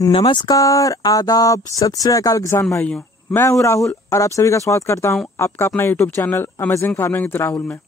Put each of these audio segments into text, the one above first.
नमस्कार, आदाब, सत श्रीकाल किसान भाइयों। मैं हूँ राहुल और आप सभी का स्वागत करता हूँ आपका अपना YouTube channel amazing farming with Rahul में।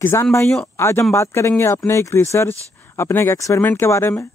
किसान भाइयों, आज हम बात करेंगे अपने एक रिसर्च अपने एक एक्सपेरिमेंट के बारे में,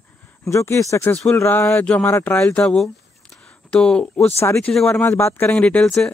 जो कि सक्सेसफुल रहा है, जो हमारा ट्रायल था वो। तो उस सारी चीज़ों के बारे में आज बात करेंगे डिटेल से।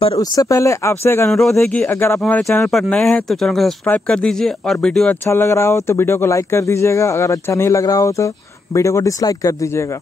पर उससे पहले आपसे एक अनुरोध है कि अगर आप हमारे चैनल पर नए हैं तो चैनल को सब्सक्राइब कर दीजिए और वीडियो अच्छा लग रहा हो तो वीडियो को लाइक कर दीजिएगा। अगर अच्छा नहीं लग रहा हो तो वीडियो को डिसलाइक कर दीजिएगा।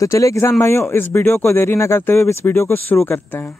तो चलिए किसान भाइयों, इस वीडियो को देरी न करते हुए इस वीडियो को शुरू करते हैं।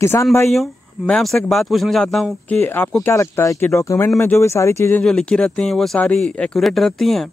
किसान भाइयों, मैं आपसे एक बात पूछना चाहता हूँ कि आपको क्या लगता है कि डॉक्यूमेंट में जो भी सारी चीज़ें जो लिखी रहती हैं, वो सारी एक्यूरेट रहती हैं?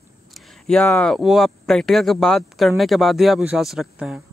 या वो आप प्रैक्टिकल के बाद, करने के बाद ही आप विश्वास रखते हैं?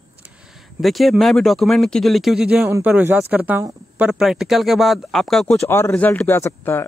देखिए, मैं भी डॉक्यूमेंट की जो लिखी हुई चीज़ें हैं, उन पर विश्वास करता हूँ, पर प्रैक्टिकल के बाद आपका कुछ और रिज़ल्ट भी आ सकता है।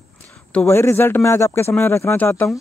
तो वही रिज़ल्ट मैं आज आपके सामने रखना चाहता हूँ।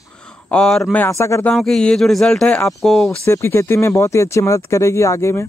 और मैं आशा करता हूँ कि ये जो रिज़ल्ट है आपको सेब की खेती में बहुत ही अच्छी मदद करेगी आगे में।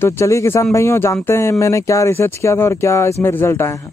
तो चलिए किसान भाइयों, जानते हैं मैंने क्या रिसर्च किया था और क्या इसमें रिज़ल्ट आए हैं।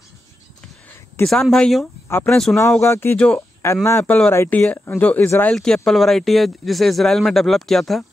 किसान भाइयों, आपने सुना होगा कि जो एन्ना एप्पल वैरायटी है, जो इसराइल की एप्पल वैरायटी है, जिसे इसराइल में डेवलप किया था,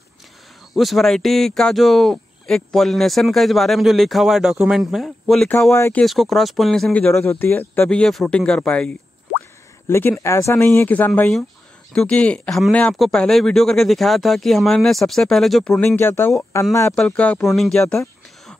उस वैरायटी का जो एक पोलिनेशन का इस बारे में जो लिखा हुआ है डॉक्यूमेंट में, वो लिखा हुआ है कि इसको क्रॉस पोलिनेशन की ज़रूरत होती है, तभी ये फ्रूटिंग कर पाएगी। लेकिन ऐसा नहीं है किसान भाइयों क्योंकि हमने आपको पहले ही वीडियो करके दिखाया था कि हमने सबसे पहले जो प्रूनिंग किया था वो अन्ना एप्पल का प्रूनिंग किया था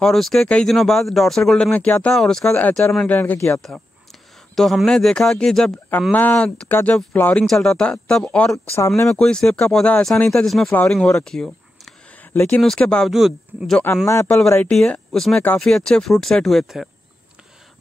और उसके कई दिनों बाद डॉर्सर गोल्डन का किया था और उसके एच आर का किया था। तो हमने देखा कि जब अन्ना का जब फ्लावरिंग चल रहा था, तब और सामने में कोई सेब का पौधा ऐसा नहीं था जिसमें फ्लावरिंग हो रखी हो। लेकिन उसके बावजूद जो अन्ना एप्पल वैरायटी है, उसमें काफ़ी अच्छे फ्रूट सेट हुए थे।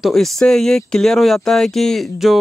तो इससे ये क्लियर हो जाता है कि जो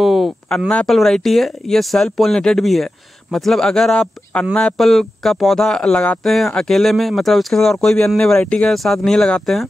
अन्ना एप्पल वैरायटी है, ये सेल्फ पोलिनेटेड भी है। मतलब अगर आप अन्ना एप्पल का पौधा लगाते हैं अकेले में मतलब उसके साथ और कोई भी अन्य वैरायटी के साथ नहीं लगाते हैं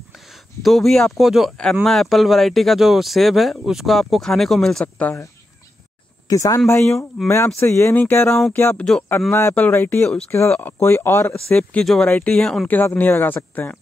तो भी आपको जो अन्ना एप्पल वैरायटी का जो सेब है, उसको आपको खाने को मिल सकता है। किसान भाइयों, मैं आपसे ये नहीं कह रहा हूँ कि आप जो अन्ना एप्पल वैरायटी है, उसके साथ कोई और सेब की जो वैरायटी है, उनके साथ नहीं लगा सकते हैं।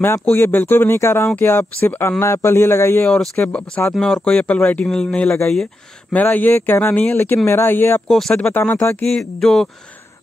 मैं आपको ये बिल्कुल भी नहीं कह रहा हूँ कि आप सिर्फ़ अन्ना एप्पल ही लगाइए और उसके साथ में और कोई एप्पल वैरायटी नहीं लगाइए। मेरा ये कहना नहीं है, लेकिन मेरा ये आपको सच बताना था कि जो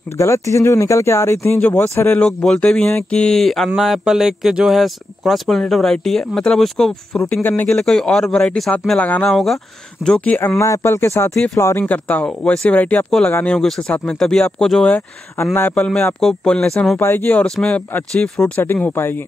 गलत चीज़ें जो निकल के आ रही थी, जो बहुत सारे लोग बोलते भी हैं कि अन्ना एप्पल एक जो है क्रॉस पोलिनेटिव वैरायटी है। मतलब उसको फ्रूटिंग करने के लिए कोई और वैरायटी साथ में लगाना होगा, जो कि अन्ना एप्पल के साथ ही फ्लावरिंग करता हो। वैसी वैरायटी आपको लगानी होगी उसके साथ में, तभी आपको जो है अन्ना एप्पल में आपको पोलिनेशन हो पाएगी और उसमें अच्छी फ्रूट सेटिंग हो पाएगी।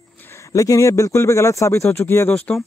लेकिन ये बिल्कुल भी गलत साबित हो चुकी है दोस्तों,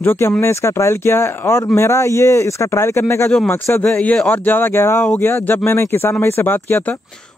जो कि हमने इसका ट्रायल किया है। और मेरा ये इसका ट्रायल करने का जो मकसद है, ये और ज़्यादा गहरा हो गया। जब मैंने किसान भाई से बात किया था,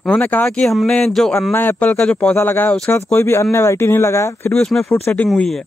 उन्होंने कहा कि हमने जो अन्ना एप्पल का जो पौधा लगाया, उसके साथ कोई भी अन्य वैरायटी नहीं लगाया, फिर भी उसमें फ्रूट सेटिंग हुई है।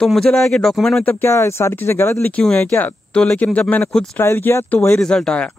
तो मुझे लगा कि डॉक्यूमेंट में तब क्या सारी चीज़ें गलत लिखी हुई हैं क्या? तो लेकिन जब मैंने खुद ट्रायल किया तो वही रिज़ल्ट आया।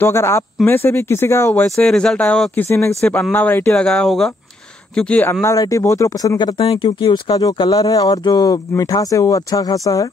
तो अगर आप में से भी किसी का वैसे रिज़ल्ट आया होगा, किसी ने सिर्फ़ अन्ना वैरायटी लगाया होगा क्योंकि अन्ना वैरायटी बहुत लोग पसंद करते हैं क्योंकि उसका जो कलर है और जो मिठास है वो अच्छा खासा है।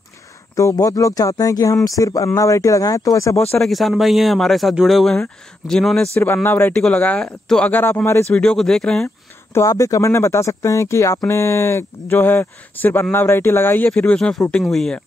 तो बहुत लोग चाहते हैं कि हम सिर्फ़ अन्ना वैरायटी लगाएँ तो ऐसे बहुत सारे किसान भाई हैं हमारे साथ जुड़े हुए हैं, जिन्होंने सिर्फ़ अन्ना वैरायटी को लगाया है। तो अगर आप हमारे इस वीडियो को देख रहे हैं तो आप भी कमेंट में बता सकते हैं कि आपने जो है सिर्फ़ अन्ना वैरायटी लगाई है, फिर भी उसमें फ्रूटिंग हुई है।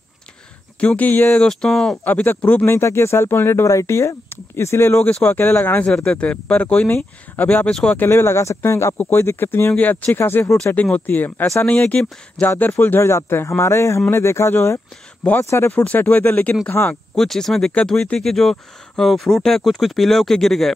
क्योंकि ये दोस्तों, अभी तक प्रूफ नहीं था कि ये सेल्फ पोलिनेटेड वैरायटी है, इसीलिए लोग इसको अकेले लगाने से डरते थे। पर कोई नहीं, अभी आप इसको अकेले भी लगा सकते हैं, आपको कोई दिक्कत नहीं होगी, अच्छी खासी फ्रूट सेटिंग होती है। ऐसा नहीं है कि ज़्यादातर फूल झड़ जाते हैं। हमारे, हमने देखा जो है, बहुत सारे फ्रूट सेट हुए थे, लेकिन हाँ कुछ इसमें दिक्कत हुई थी कि जो फ्रूट है कुछ कुछ पीले होकर गिर गए।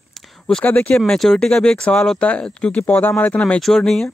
उसका देखिए मेच्योरिटी का भी एक सवाल होता है, क्योंकि पौधा हमारा इतना मेच्योर नहीं है।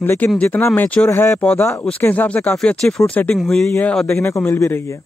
लेकिन जितना मेच्योर है पौधा, उसके हिसाब से काफ़ी अच्छी फ्रूट सेटिंग हुई है और देखने को मिल भी रही है।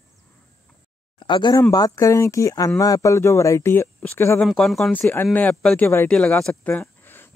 अगर हम बात करें कि अन्ना एप्पल जो वैरायटी है, उसके साथ हम कौन कौन सी अन्य एप्पल की वैरायटी लगा सकते हैं?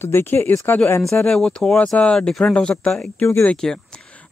तो देखिए, इसका जो आंसर है, वो थोड़ा सा डिफरेंट हो सकता है। क्योंकि देखिए,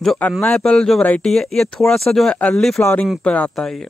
जो अन्ना एप्पल जो वैरायटी है, ये थोड़ा सा जो है अर्ली फ्लावरिंग पर आता है ये।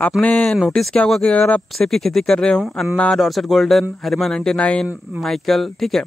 आपने नोटिस किया होगा कि अगर आप सेब की खेती कर रहे हो, Anna Dorset Golden Harima ninety nine Michael ठीक है?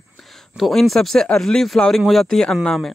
तो इन सबसे अर्ली फ्लावरिंग हो जाती है अन्ना में।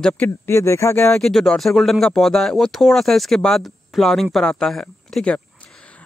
जबकि ये देखा गया है कि जो डॉर्सेट गोल्डन का पौधा है, वो थोड़ा सा इसके बाद फ्लावरिंग पर आता है, ठीक है?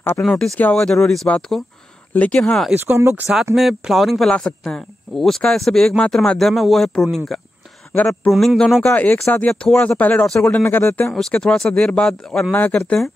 आपने नोटिस किया होगा ज़रूर इस बात को। लेकिन हाँ इसको हम लोग साथ में फ्लावरिंग पर ला सकते हैं। उसका सिर्फ़ एकमात्र माध्यम है, वो है प्रूनिंग का। अगर आप प्रूनिंग दोनों का एक साथ या थोड़ा सा पहले डॉर्सर गोल्डन कर देते हैं, उसके थोड़ा सा देर बाद अन्ना करते हैं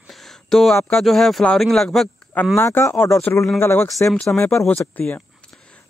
तो आपका जो है फ्लावरिंग लगभग अन्ना का और डॉर्सर गोल्डन का लगभग सेम समय पर हो सकती है।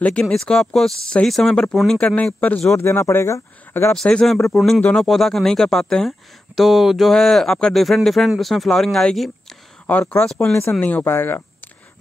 लेकिन इसको आपको सही समय पर प्रूनिंग करने पर ज़ोर देना पड़ेगा। अगर आप सही समय पर प्रूनिंग दोनों पौधा का नहीं कर पाते हैं तो जो है आपका डिफरेंट डिफरेंट उसमें फ्लावरिंग आएगी। और क्रॉस पॉलिनेशन नहीं हो पाएगा।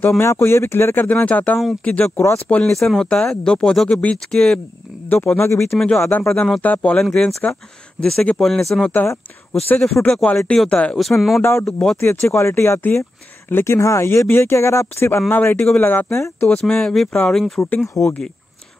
तो मैं आपको ये भी क्लियर कर देना चाहता हूँ कि जो क्रॉस पॉलिनेशन होता है, दो पौधों के बीच के, दो पौधों के बीच में जो आदान प्रदान होता है पॉलन ग्रेन्स का, जिससे कि पॉलिनेशन होता है, उससे जो फ्रूट का क्वालिटी होता है, उसमें नो डाउट बहुत ही अच्छी क्वालिटी आती है। लेकिन हाँ ये भी है कि अगर आप सिर्फ़ अन्ना वरायटी को भी लगाते हैं तो उसमें भी फ्लावरिंग फ्रूटिंग होगी।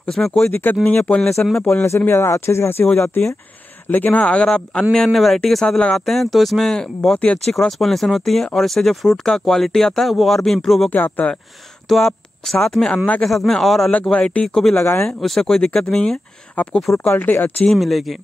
उसमें कोई दिक्कत नहीं है पॉलिनेशन में पॉलिनेशन भी अच्छे से खासी हो जाती है। लेकिन हाँ अगर आप अन्य अन्य वैरायटी के साथ लगाते हैं तो इसमें बहुत ही अच्छी क्रॉस पॉलिनेशन होती है और इससे जो फ्रूट का क्वालिटी आता है, वो और भी इम्प्रूव होकर आता है। तो आप साथ में, अन्ना के साथ में और अलग वैरायटी को भी लगाएँ, उससे कोई दिक्कत नहीं है। आपको फ्रूट क्वालिटी अच्छी ही मिलेगी।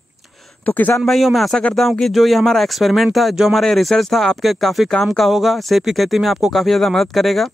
तो किसान भाइयों, मैं आशा करता हूँ कि जो ये हमारा एक्सपेरिमेंट था, जो हमारा रिसर्च था, आपके काफ़ी काम का होगा, सेब की खेती में आपको काफ़ी ज़्यादा मदद करेगा।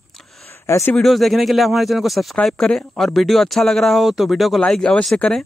ऐसी वीडियोस देखने के लिए हमारे चैनल को सब्सक्राइब करें और वीडियो अच्छा लग रहा हो तो वीडियो को लाइक अवश्य करें।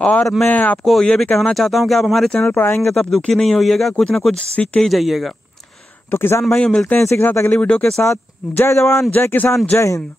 और मैं आपको ये भी कहना चाहता हूँ कि आप हमारे चैनल पर आएँगे तब दुखी नहीं होइएगा, कुछ ना कुछ सीख के ही जाइएगा। तो किसान भाइयों, मिलते हैं इसी के साथ अगली वीडियो के साथ। जय जवान, जय किसान, जय हिंद।